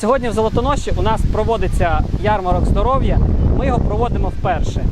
Сьогодні в Золотоноші у нас проводиться ярмарок здоров'я. Ми його проводимо вперше.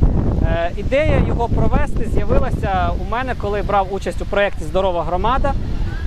Е, ідея його провести з'явилася у мене, коли брав участь у проєкті Здорова громада.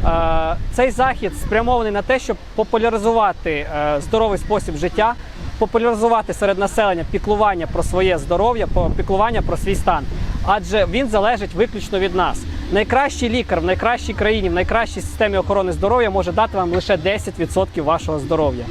Е, цей захід спрямований на те, щоб популяризувати е, здоровий спосіб життя, популяризувати серед населення піклування про своє здоров'я, піклування про свій стан. Адже він залежить виключно від нас. Найкращий лікар в найкращій країні, в найкращій системі охорони здоров'я може дати вам лише 10% вашого здоров'я.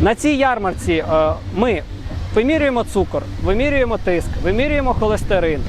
На цій ярмарці е, ми вимірюємо цукор, вимірюємо тиск, вимірюємо холестерин,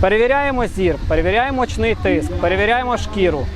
перевіряємо зір, перевіряємо очний тиск, перевіряємо шкіру.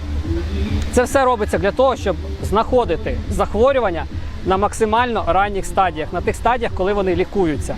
Це все робиться для того, щоб знаходити захворювання на максимально ранніх стадіях, на тих стадіях, коли вони лікуються.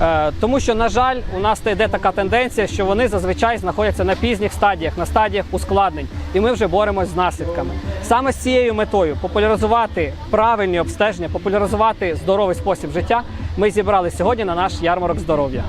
Е, Тому що, на жаль, у нас йде така тенденція, що вони зазвичай знаходяться на пізніх стадіях, на стадіях ускладнень, і ми вже боремось з наслідками. Саме з цією метою популяризувати правильні обстеження, популяризувати здоровий спосіб життя. Ми зібрали сьогодні на наш ярмарок здоров'я.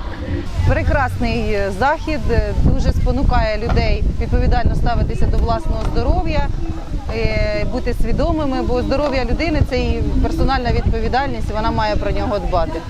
Прекрасний е, захід, е, дуже спонукає людей відповідально ставитися до власного здоров'я, бути свідомими, бо здоров'я людини це і персональна відповідальність, вона має про нього дбати.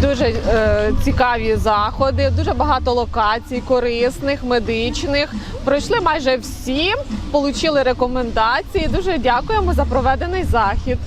Дуже е, цікаві заходи, дуже багато локацій, корисних, медичних. Пройшли майже всі, отримали рекомендації. Дуже дякуємо за проведений захід.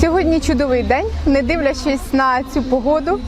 Сьогодні чудовий день, не дивлячись на цю погоду.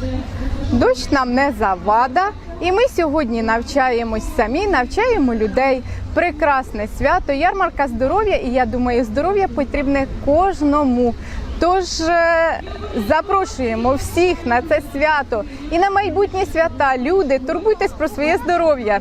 Дощ нам не завада. І ми сьогодні навчаємось самі, навчаємо людей. Прекрасне свято, ярмарка здоров'я. І я думаю, здоров'я потрібне кожному. Тож е, запрошуємо всіх на це свято і на майбутні свята. Люди, турбуйтесь про своє здоров'я.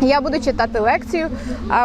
Я буду читати лекцію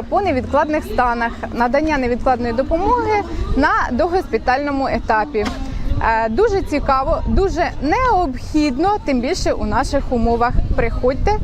по невідкладних станах надання невідкладної допомоги на догоспітальному етапі. Е, Дуже цікаво, дуже необхідно, тим більше у наших умовах. Приходьте,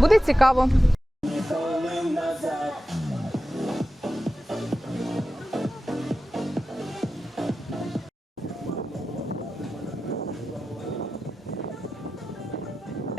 буде цікаво.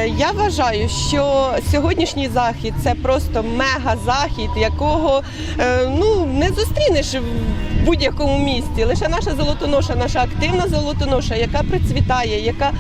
Я вважаю, що сьогоднішній захід це просто мега-захід, якого е, ну не зустрінеш в будь-якому місті. Лише наша золотоноша, наша активна золотоноша, яка процвітає, яка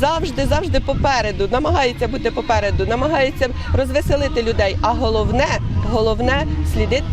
завжди, завжди попереду, намагається бути попереду, намагається розвеселити людей. А головне, головне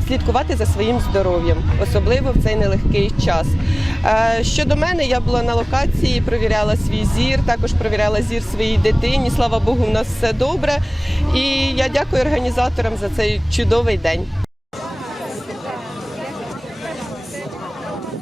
слідкувати за своїм здоров'ям, особливо в цей нелегкий час. Е, Щодо мене, я була на локації, провіряла свій зір, також провіряла зір своїй дитині. Слава Богу, у нас все добре. І я дякую організаторам за цей чудовий день.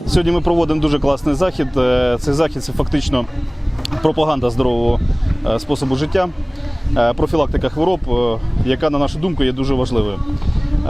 Сьогодні ми проводимо дуже класний захід. Е, Цей захід це фактично пропаганда здорового е, способу життя, профілактика хвороб, е, яка, на нашу думку, є дуже важливою.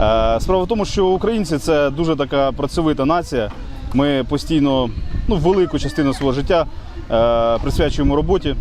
Е, Справа в тому, що українці це дуже така працьовита нація. Ми постійно, ну, велику частину свого життя е, присвячуємо роботі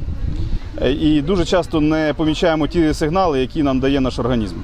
е, і дуже часто не помічаємо ті сигнали, які нам дає наш організм.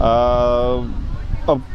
А,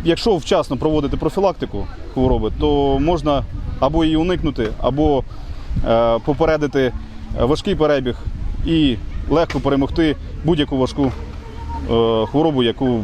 якщо вчасно проводити профілактику хвороби, то можна або її уникнути, або е, попередити важкий перебіг і легко перемогти будь-яку важку е, хворобу, яку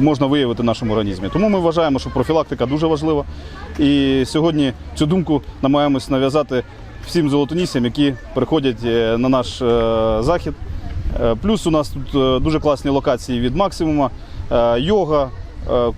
можна виявити в нашому організмі. Тому ми вважаємо, що профілактика дуже важлива. І сьогодні цю думку намагаємось нав'язати всім золотонісям, які приходять е, на наш е, захід. Плюс у нас тут дуже класні локації від максимума, йога.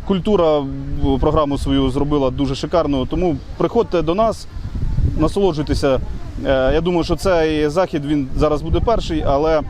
Культура програму свою зробила дуже шикарну. Тому приходьте до нас, насолоджуйтеся. Е, Я думаю, що цей захід він зараз буде перший, але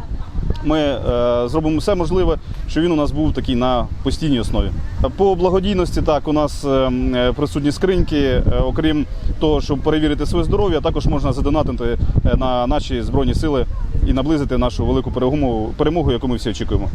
ми е, зробимо все можливе, щоб він у нас був такий на постійній основі. По благодійності так у нас е, присутні скриньки. Окрім того, щоб перевірити своє здоров'я, також можна задонатити на наші збройні сили і наблизити нашу велику перемогу, перемогу, яку ми всі очікуємо.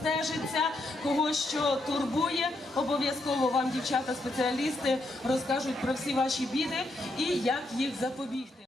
Обстежиться, кого що турбує. Обов'язково вам дівчата-спеціалісти розкажуть про всі ваші біди і як їх запобігти.